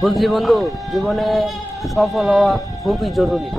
বুঝলি বন্ধু, জীবনে সফল হওয়া খুবই জরুরি।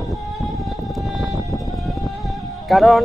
কারণ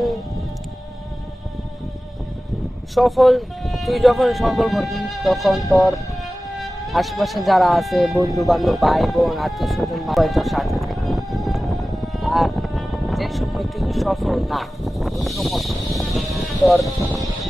সফল, তুই যখন সফল হবি, তখন তোর আশেপাশে যারা আছে বন্ধু বান্ধব ভাই বোন আত্মীয় স্বজন সবাই তোর সাথে আর যে সময় তুই সফল না, ওই সময় তোর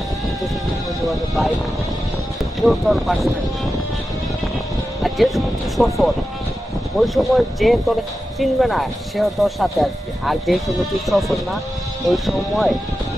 আত্মীয় স্বজন বন্ধু বান্ধব ভাই বোন কেউ তোর পাশে থাকবে যে তুই সফল, ওই সময় যে তোর চিনবে না, সেও তোর সাথে আসবে। আর যে সময় তুই সফল না, ওই সময়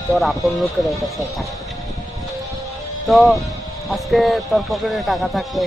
তোর আপন লোকের তোর সাথে থাকবে। তো আজকে তোর পকেটে টাকা থাকলে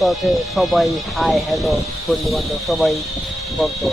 তোকে সবাই হাই হ্যালো বন্ধু বান্ধব সবাই বলতো।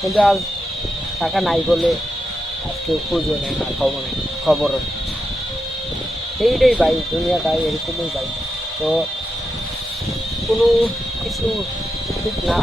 কিন্তু আজ টাকা নাই বলে আজকে খুঁজো নেই, না খবর নেই, খবরও নেই। এইটাই ভাই দুনিয়াটা এরকমই ভাই তো কোনো কিছু ঠিক না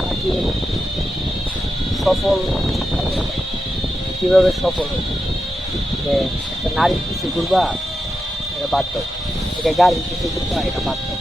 সফল কীভাবে সফল হবে? যে একটা নারীর কিছু ঘুরবা, এটা বাদ দাও। এটা গাড়ির কিছু ঘুরবা, এটা বাদ দাও।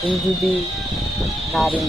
তুমি যদি নারী,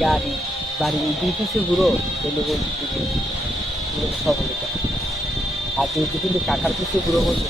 গাড়ি, বাড়ি দুই কিছু ঘুরো, তাহলে সফল হতে। আর যদি কিন্তু টাকার কিছু ঘুরো বলছো,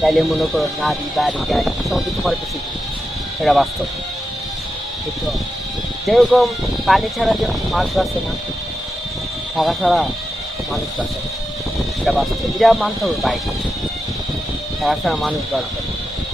তাইলে মনে করো নারী, বাড়ি, গাড়ি সব কিছু তোমার কিছু এটা বাস্তব। যেরকম পানি ছাড়া যেরকম মাছ বাঁচে না টাকা ছাড়া মানুষ বাঁচে না। এটা বাস্তব এটা মানতে হবে বাইক। টাকা ছাড়া মানুষ বাঁচবে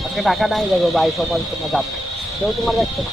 আজকে টাকা নাই দেখো ভাই সমাজ তোমার দাম নাই কেউ তোমার দেখতে না।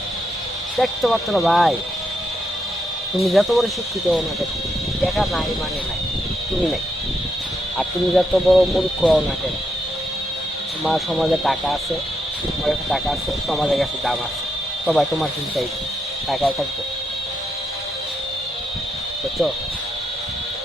দেখতে পাচ্ছ না ভাই। তুমি যত বড় শিক্ষিত হও না কেন? দেখা নাই মানে নাই। তুমি নাই। আর তুমি যত বড় মূর্খ হও না কেন? তোমার সমাজে টাকা আছে, তোমার কাছে টাকা আছে, সমাজের কাছে দাম আছে। সবাই তোমার চিন্তাই টাকায় থাকবে। বুঝছ?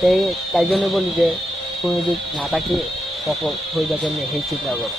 তাই তাই জন্য বলি যে, তুমি যদি না থাকি, সফল হয়ে যাবে না হেই চিন্তা করো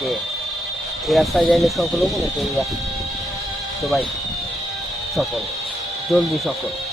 যে এ রাস্তায় যাইলে সফল হব না সবাই সফল। জলদি সফল।